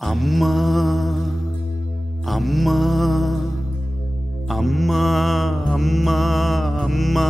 அம்மா அம்மா அம்மா அம்மா அம்மா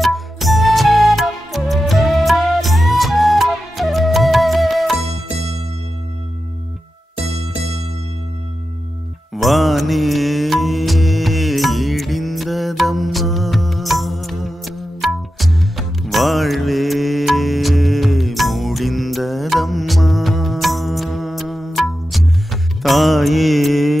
தாயே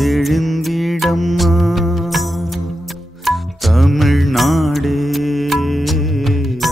எழுந்திடம்மா. தமிழ்நாடே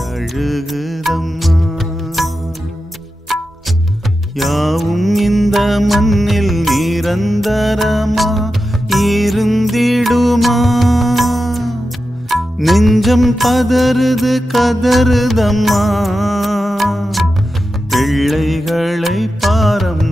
அழுகுதம்மா. யாவும் இந்த மண்ணில் நிரந்தரமா இருந்திடுமா? நெஞ்சம் பதறுது கதறுதம்மா. பிள்ளைகளை பாரம்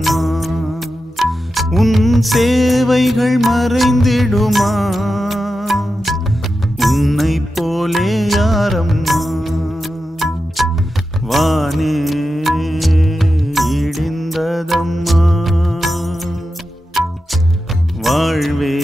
சேவைகள் மறைந்திடுமா? உன்னை போலே யாரம்மா? வானே இடிந்ததம்மா? வாழ்வே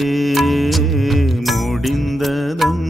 முடிந்ததம்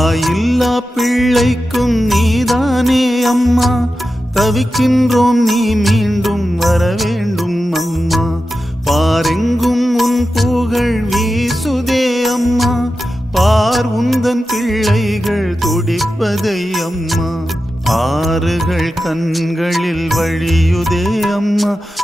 தாயில்லா பிள்ளைக்கும் நீதானே அம்மா. தவிக்கின்றோம் நீ மீண்டும் வர வேண்டும் அம்மா. பாரெங்கும் உன் புகழ் வீசுதே அம்மா. பார் உந்தன் பிள்ளைகள் துடிப்பதை அம்மா. ஆறுகள் கண்களில் வழியுதே அம்மா.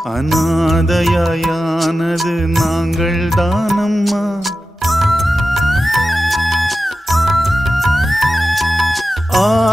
அநாதையாயானது நாங்கள் தானம்மா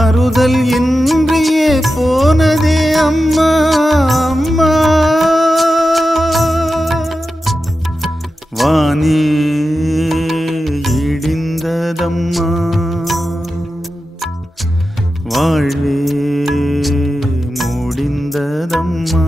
ஆறுதல் இன்றியே போனதே அம்மா அம்மா. வானே இடிந்ததம்மா. வாழ்வே முடிந்ததம்மா.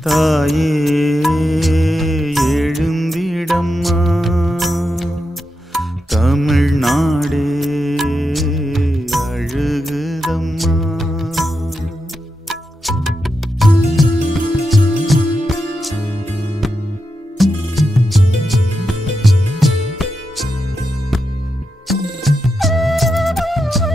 தாயே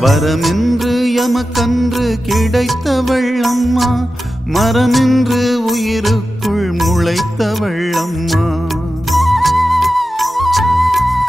வரமென்று எமக்கன்று கிடைத்தவள் அம்மா. மரமென்று உயிருக்குள் முளைத்தவள் அம்மா.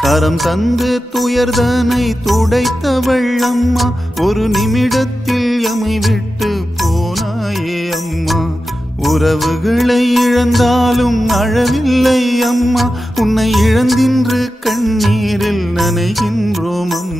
கரம் தந்து துயர்தனை துடைத்தவள் அம்மா. ஒரு நிமிடத்தில் எமை விட்டு போனாயே அம்மா. உறவுகளை இழந்தாலும் அழவில்லை அம்மா. உன்னை இழந்தின்று கண்ணீரில் நனைகின்றோம் அம்மா.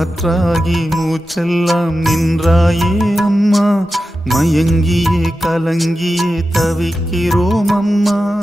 காற்றாகி மூச்செல்லாம் நின்றாயே அம்மா. மயங்கியே கலங்கியே தவிக்கிறோம் அம்மா.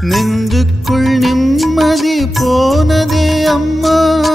நெஞ்சுக்குள் நிம்மதி போனதே அம்மா.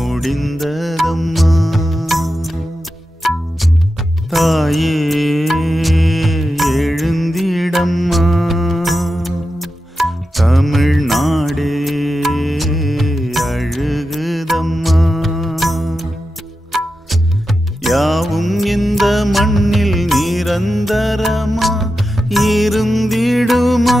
மண்ணில் நிரந்தரமா இருந்திடுமா?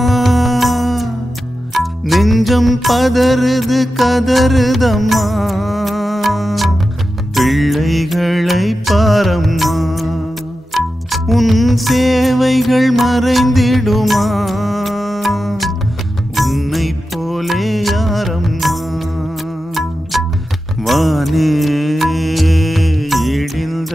நெஞ்சம் பதறுது கதறுதம்மா?